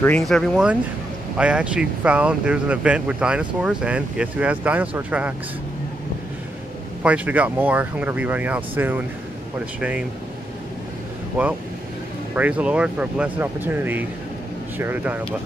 Greetings, everyone. I actually found there's an event with dinosaurs, and guess who has dinosaur tracks? Probably should have got more. I'm going to be running out soon. What a shame. Well, praise the Lord for a blessed opportunity share the dino bucks.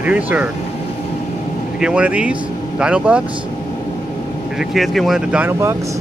Are doing, sir? Did you get one of these? Dino Bucks? Did your kids get one of the Dino Bucks?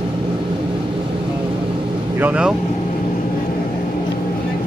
You don't know?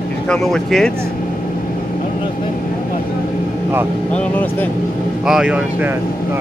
Did you come in with kids? I don't understand. Oh, I don't understand. oh, you don't understand. All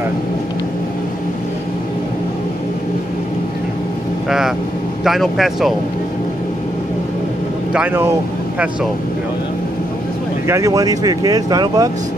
right. Uh, Dino Pestle. Dino Pestle. You know. Did you guys get one of these for your kids? Dino Bucks?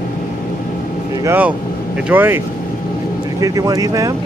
Here you go. Enjoy. Did your kids get one of these, ma'am?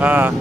Uh,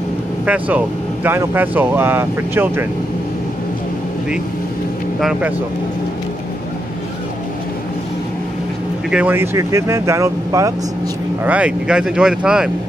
Pestle. Dino Pestle uh, for children. See? Dino Pestle. You get one of these for your kids, man? Dino Bucks? All right. You guys enjoy the time.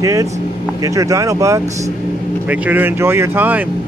Kids, get your Dino Bucks. Make sure to enjoy your time.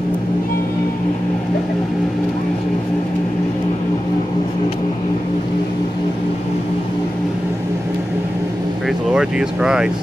Praise the Lord Jesus Christ.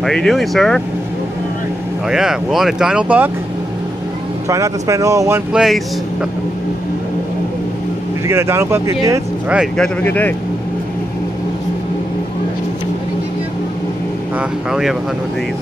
How are you doing, sir? Oh yeah, we want a Dino Buck? Try not to spend it all in one place. Did you get a Dino Buck for your Yeah. kids? All right, you guys have a good day. Ah, I only have a hundred of these.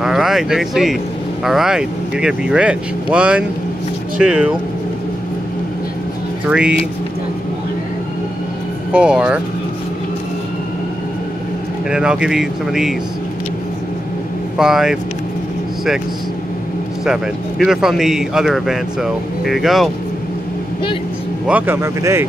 All right, let me see. All right, you're gonna be rich. One, two, three, four, and then I'll give you some of these. Five, six, seven. These are from the other event, so here you go. Thanks. Welcome. Have a good day.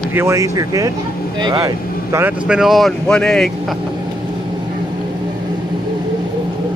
Did you get one of these for your kid? Thank all right. Don't have to spend it all on one egg.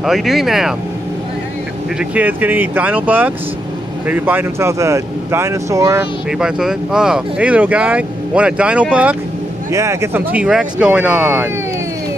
How are you doing, ma'am? Did your kids get any dino bucks? Maybe buy themselves a dinosaur. Maybe buy themselves. Oh, hey, little guy. Want a dino buck? Yeah, get some T Rex going on.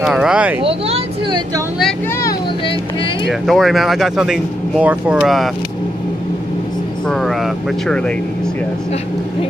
All right. Hold on to it. Don't let go okay? Yeah, don't worry, ma'am. I got something more for uh, for uh, mature ladies. Yes,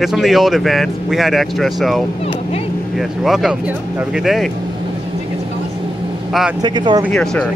it's from the old event. We had extra, so Oh, okay. yes, you're welcome. Thank you. Have a good day. Tickets cost? Uh, tickets are over here, sir.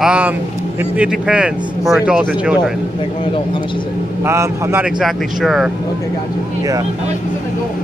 Um, it, it depends for Same, adults and an adult. children. Like one adult, how much is it? Um, I'm not exactly sure. Okay, got you. Yeah. How much is an adult?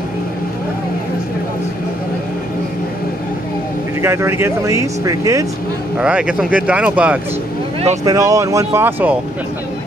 Did you guys already get some of these for your kids? All right, get some good dino bucks. Don't spend all in one fossil.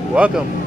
Welcome.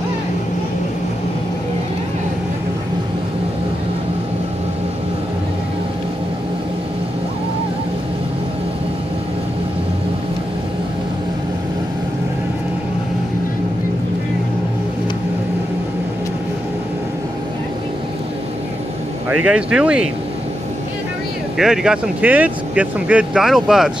You guys doing? Good, how are you? Good. You got some kids? Get some good dino bucks.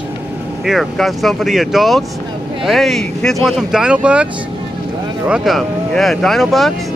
Here, got some for the adults. Okay. Hey, kids want some dino bucks? You're welcome. Yeah, dino bucks?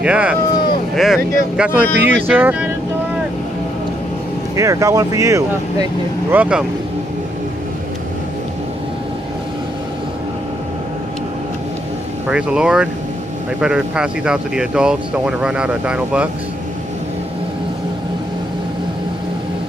Yeah. Here, got something for you, sir. Here, got one for you. Oh, thank you. You're welcome. Praise the Lord. I better pass these out to the adults. Don't want to run out of Dino Bucks.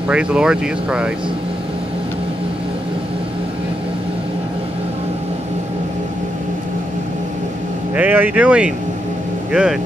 Praise the Lord Jesus Christ. Hey, how you doing? Good.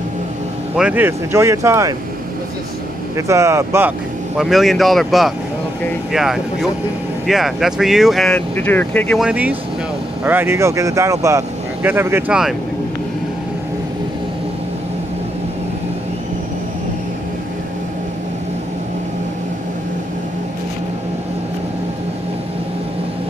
What it is? Enjoy your time. What's this? It's a buck, a million dollar buck. Okay. Yeah, you- Yeah, that's for you. And did your kid get one of these? No. All right, here you go. Get the Dino Buck. You guys have a good time.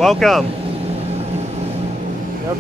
Welcome. Yep.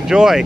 Enjoy.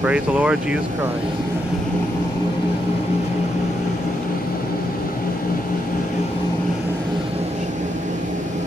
Praise the Lord Jesus Christ.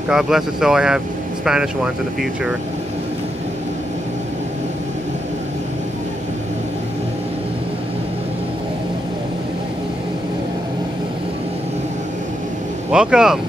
God bless us so I have Spanish ones in the future. Welcome.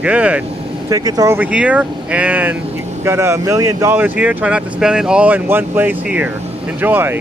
Good. Tickets are over here, and you got a million dollars here. Try not to spend it all in one place here. Enjoy.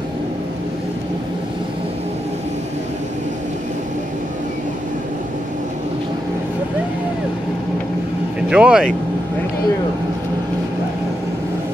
Enjoy. Thank you.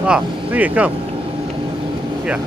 Ah, see you. Come. Yeah.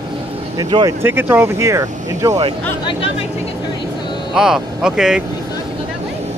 Enjoy. Tickets are over here. Enjoy. Oh, I got my tickets already, so. Ah, okay.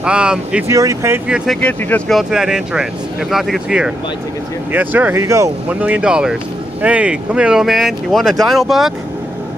Um, if you already paid for your tickets, you just go to that entrance. If not, tickets here. Buy tickets here. Yes, sir. Here you go. One million dollars. Hey, come here, little man. You want a dino buck?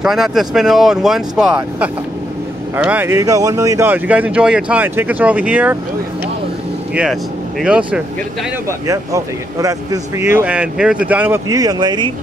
Try not to spend it all in one spot. all right, here you go. One million dollars. You guys enjoy your time. Tickets are over here. Million dollars. Yes. Here you go, sir. Get a dino buck. Yep. Oh, Take it. oh that's this is for you. And here's the dino buck for you, young lady.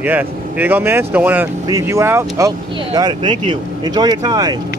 Yes. Here you go, miss. Don't want to leave you out. Oh, you. got it. Thank you. Enjoy your time.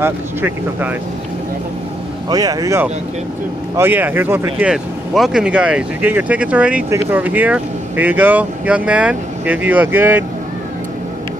Uh, it's tricky sometimes. Oh yeah, here you go. Oh yeah, here's one for the kids. Welcome, you guys. Did you get your tickets already? Tickets are over here. Here you go, young man. Give you a good.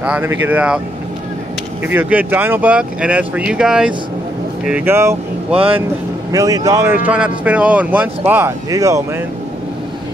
Ah, let me get it out. Give you a good Dino Buck. And as for you guys, here you go. One million dollars. Try not to spend it all in one spot. Here you go, man.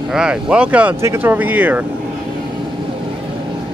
All right, welcome. Tickets are over here.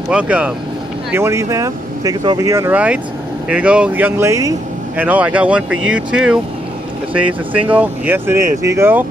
Welcome. Get one of these, ma'am. Tickets are over here on the right. Here you go, young lady. And oh, I got one for you too. It says it's a single. Yes, it is. Here you go.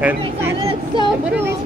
And That's so What are these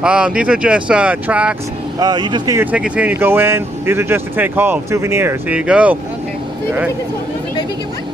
for? um, these are just uh, tracks. Uh, you just get your tickets here and you go in. These are just to take home, souvenirs. Here you go. Okay. All right. Does the baby get one?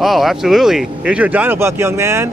Oh, absolutely. Here's your Dino Buck, young man.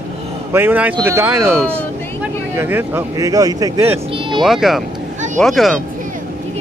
Play nice with the dinos. Whoa, Thank you. You got this? Oh, here you go. You take this. You're welcome. Welcome.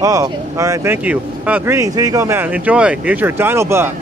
Oh, all right. Thank you. Oh, greetings. Here you go, ma'am. Enjoy. Here's your Dino Buck.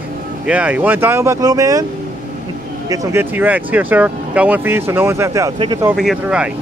Yeah, you want a Dino Buck, little man? Get some good T-Rex. Here, sir. Got one for you, so no one's left out. Tickets over here to the right.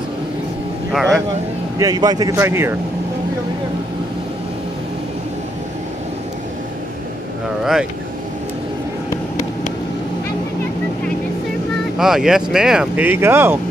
All right. Yeah, you buy tickets right here. All right. Ah, yes, ma'am. Here you go.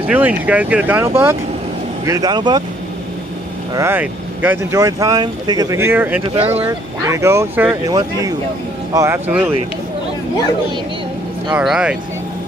Guys doing? Did you guys get a Dino Buck? You get a Dino Buck? All right. You guys enjoy the time? Tickets are here. Everywhere. There you go, sir. And what's you? Oh, absolutely. All right.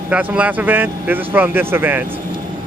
That's from last event. This is from this event.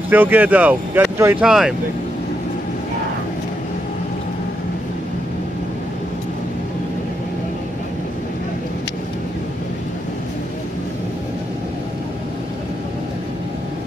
Still good though. You guys enjoy your time.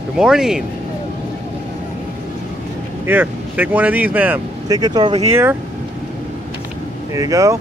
Good morning. Here, take one of these, ma'am. Tickets over here. Here you go.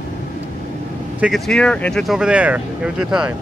Tickets here, entrance over there. Here's your time.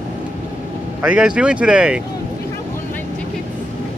How you guys doing today? We have online tickets.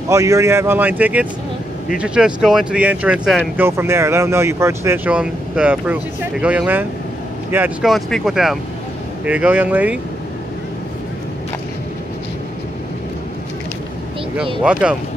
Oh, you already have online tickets? Uh-huh. You just just go into the entrance and go from there. Let them know you purchased it. Show them the proof. Here you go, young man. Yeah, just go and speak with them. Here you go, young lady. Thank you you. Welcome.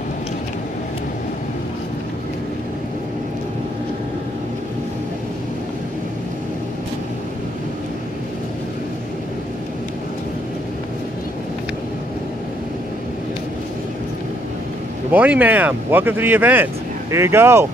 Good morning, ma'am. Welcome to the event. Here you go.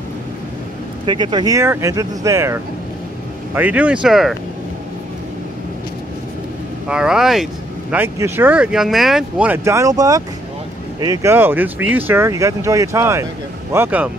Tickets are here, entrance is there. How you doing, sir? All right. Like your shirt, young man. You want a dino buck? Here you go. This is for you, sir. You guys enjoy your time. Oh, thank you. Welcome.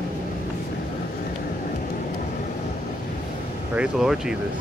Praise the Lord Jesus.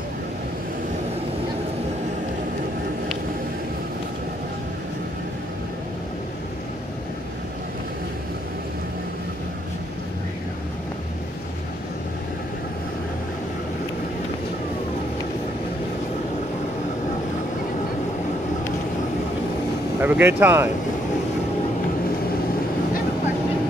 Have a good time.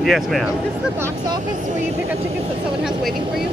A. Yes, ma'am. Is this the box office where you pick up tickets that someone has waiting for you?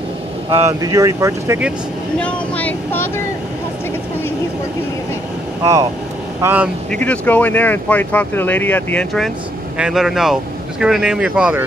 Um, did you already purchase tickets? No, my father has tickets for me and he's working the event. Oh, um, you could just go in there and probably talk to the lady at the entrance and let her know. Just give her the name of your father.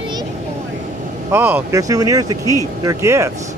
Oh, they're souvenirs to keep. They're gifts.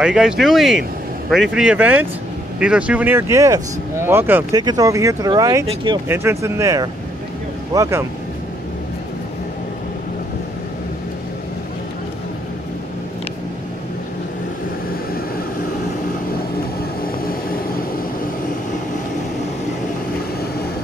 How you guys doing? Ready for the event? These are souvenir gifts. Yeah. Welcome. Tickets are over here to the Okay, right. thank you. Entrance in there. Thank you. Welcome.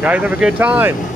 Guys, have a good time.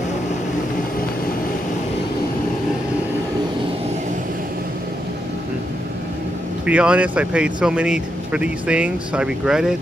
To be honest, I paid so many for these things. I regret it.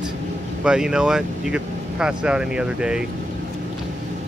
But you know what? You could pass it out any other day.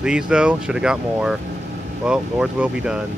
These, though, should have got more. Well, Lord's will be done.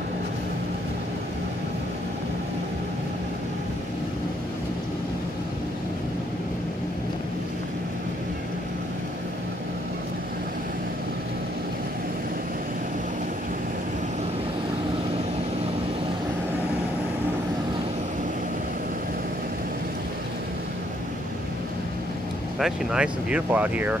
Actually nice and beautiful out here.